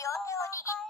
両手を握って。